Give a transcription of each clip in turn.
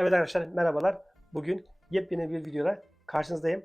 Evet arkadaşlar merhabalar. Bugün yepyeni bir videoda karşınızdayım.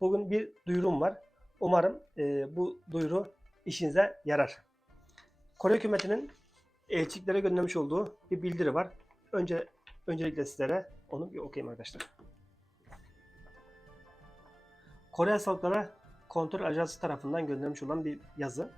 Bugün bir duyurum var. Umarım e, bu duyuru işinize yarar. Kore hükümetinin elçiliklere göndermiş olduğu bir bildiri var. Önce öncelikle sizlere onu bir okuyayım arkadaşlar. Kore Hastalıkları Kontrol Ajansı tarafından göndermiş olan bir yazı.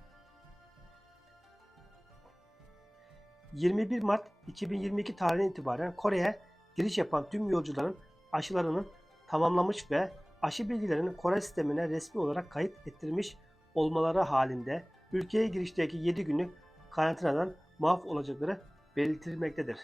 21 Mart 2022 tarihinden itibaren Kore'ye giriş yapan tüm yolcuların aşılarının tamamlamış ve aşı bilgilerinin Kore sistemine resmi olarak kayıt ettirilmiş olmaları halinde ülkeye girişteki 7 günlük karantinadan muaf olacakları belirtilmektedir.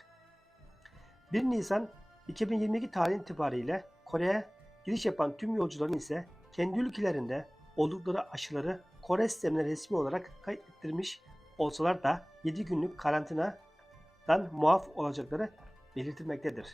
1 Nisan 2022 tarihi itibariyle Kore'ye giriş yapan tüm yolcuların ise kendi ülkelerinde oldukları aşıları Kore sistemine resmi olarak kayıt ettirmiş olsalar da 7 günlük karantinadan muaf olacakları belirtilmektedir.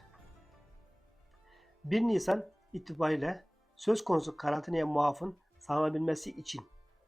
1 Nisan itibariyle söz konusu karantinaya muafın sağlanabilmesi için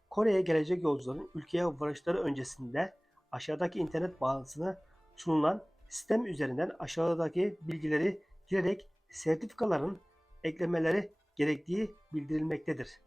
Kore'ye gelecek yolcuların ülkeye varışları öncesinde aşağıdaki internet bağlantısına sunulan sistem üzerinden aşağıdaki bilgileri girerek sertifikaların eklemeleri gerektiği bildirilmektedir.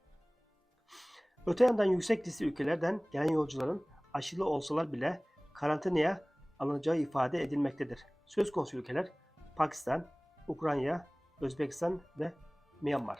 Öte yandan yüksek riskli ülkelerden gelen yolcuların aşılı olsalar bile karantinaya alınacağı ifade edilmektedir. Söz konusu ülkeler Pakistan, Ukrayna, Özbekistan ve Myanmar.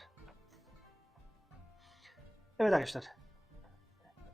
Evet arkadaşlar.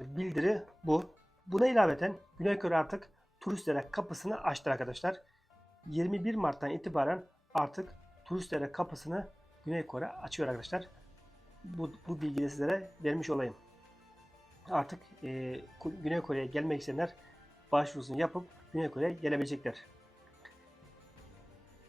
Bildiri bu. Buna ilaveten Güney Kore artık turistlere kapısını açtı arkadaşlar. 21 Mart'tan itibaren artık turistlere kapısını Güney Kore açıyor arkadaşlar. Bu, bu bilgiyi sizlere vermiş olayım. Artık e, Güney Kore'ye gelmek isteyenler başvurusunu yapıp Güney Kore'ye gelebilecekler.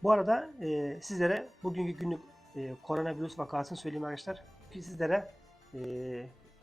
Bu arada e, sizlere bugünkü günlük e, koronavirüs vakasını söyleyeyim arkadaşlar. Sizlere e,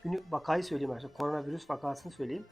günlük vakayı söyleyeyim arkadaşlar. Koronavirüs vakasını söyleyeyim.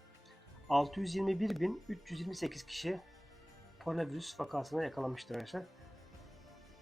621.328 kişi koronavirüs vakasına yakalanmıştır arkadaşlar.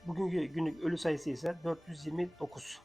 Bugünkü günlük ölü sayısı ise 429.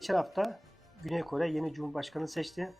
Geçen hafta Güney Kore yeni Cumhurbaşkanı seçti.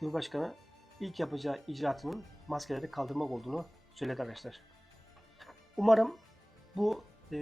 Cumhurbaşkanı ilk yapacağı icraatının maskeleri kaldırmak olduğunu söyledi arkadaşlar. Umarım bu e,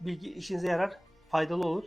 bilgi işinize yarar, faydalı olur.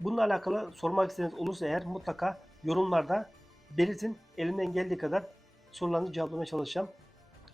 Bununla alakalı sormak istediğiniz olursa eğer mutlaka yorumlarda belirtin. Elimden geldiği kadar sorularınızı cevaplamaya çalışacağım.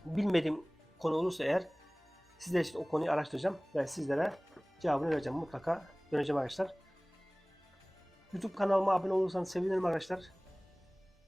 Bilmediğim konu olursa eğer sizler için o konuyu araştıracağım ve sizlere cevabını vereceğim. Mutlaka döneceğim arkadaşlar. YouTube kanalıma abone olursanız sevinirim arkadaşlar.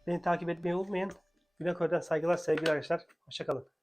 Beni takip etmeyi unutmayın. Güney Kore'den saygılar, sevgiler arkadaşlar. Hoşçakalın.